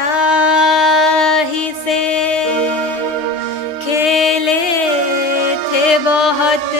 शाही से खेले थे बहुत।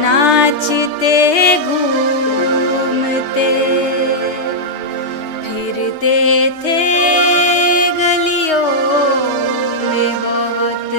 नाचते घूमते फिरते थे गलियों बहुत।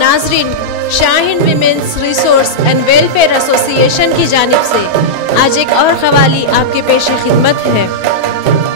नाजरीन Shaheen women's resource and welfare association की जानिब से आज एक और कवाली आपके पेश खिदमत है,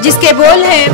जिसके बोल हैं,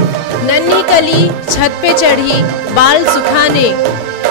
नन्ही कली छत पे चढ़ी बाल सुखाने।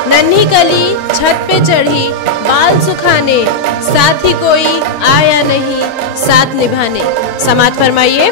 नन्ही कली छत पे चढ़ी बाल सुखाने, साथ ही कोई आया नहीं साथ निभाने। समात फरमाइए।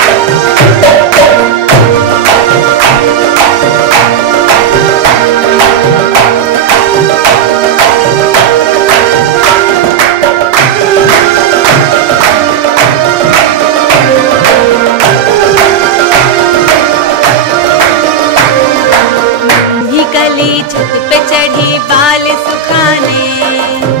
कली छत पे चढ़ी बाल सुखाने।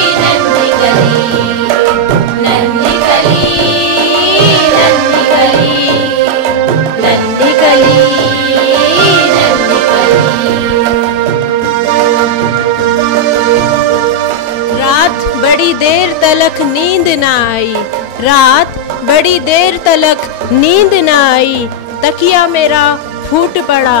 तलक नींद ना आई रात बड़ी देर तलक नींद ना आई तकिया मेरा फूट पड़ा,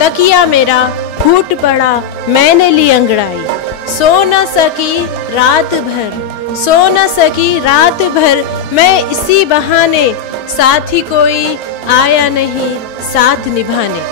तकिया मेरा फूट पड़ा, मैंने ली अंगड़ाई। सो न सकी रात भर, सो न सकी रात भर, मैं इसी बहाने, साथ कोई आया नहीं, साथ निभाने।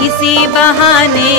इसी बहाने।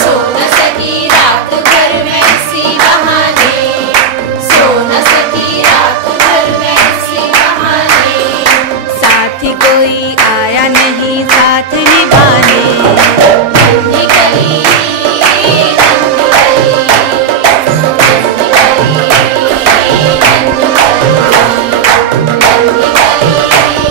सो न सकी रात भर में इसी बहाने।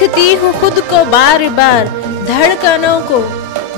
देखती हूँ खुद को बार बार। धड़कनों को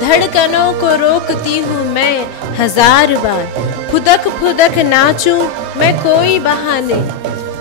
धड़कनों को रोकती हूँ मैं हज़ार बार। फुदक फुदक नाचूं मैं कोई बहाने।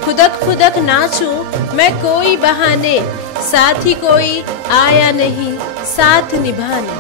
फुदक फुदक नाचूं मैं कोई बहाने। साथ ही कोई आया नहीं, साथ निभाने।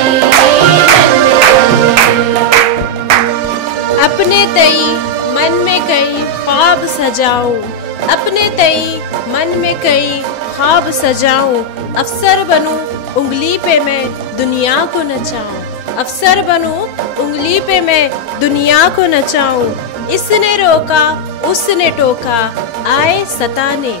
सजाऊं। अपने तई मन में कई ख्वाब सजाऊं। अफसर बनूं, उंगली पे मैं दुनिया को नचाऊं। अफसर बनूं, उंगली पे मैं दुनिया को नचाऊं। इसने रोका, उसने टोका, आए सताने।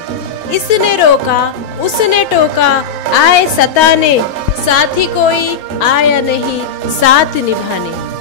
इसने रोका, उसने टोका, आए सताने। साथी कोई आया नहीं, साथ निभाने।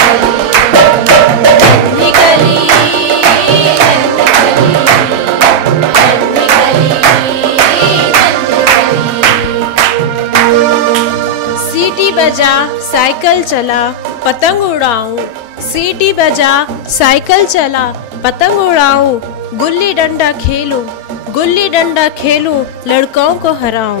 बजा, साइकिल चला, पतंग उड़ाऊं। सीटी बजा, साइकिल चला, पतंग उड़ाऊं। गुल्ली डंडा खेलूं, गुल्ली डंडा खेलूं, लड़कों को हराऊं।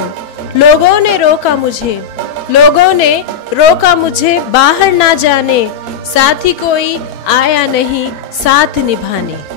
लोगों ने रोका मुझे, लोगों ने रोका मुझे बाहर ना जाने। साथी कोई आया नहीं, साथ निभाने।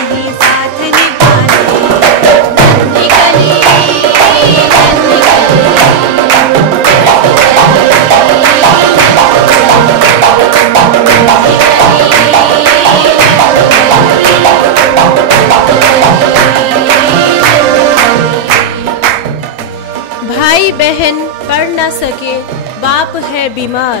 है बीमार।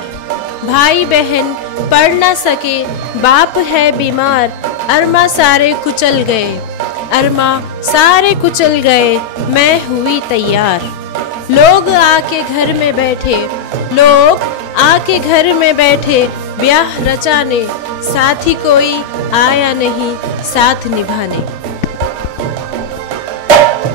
भाई बहन, पढ़ ना सके, बाप है बीमार, अरमा सारे कुचल गए। अरमा सारे कुचल गए, मैं हुई तैयार। लोग आके घर में बैठे, लोग आके घर में बैठे, ब्याह रचाने, साथी कोई आया नहीं, साथ निभाने।